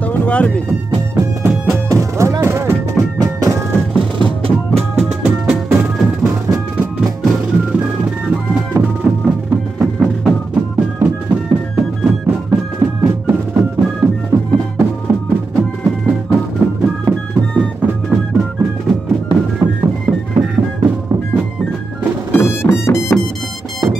tahun baru.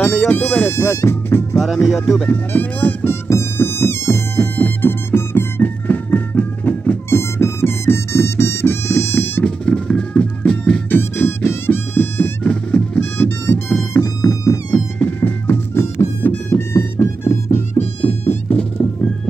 Para mi youtuber es después. Para mi youtuber. Para mi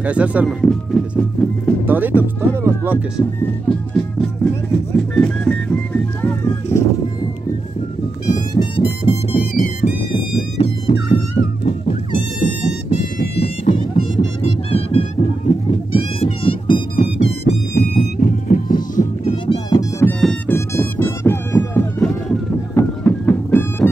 Kaiser Salma. Todito, pues todos los bloques. Thank you. Thank you.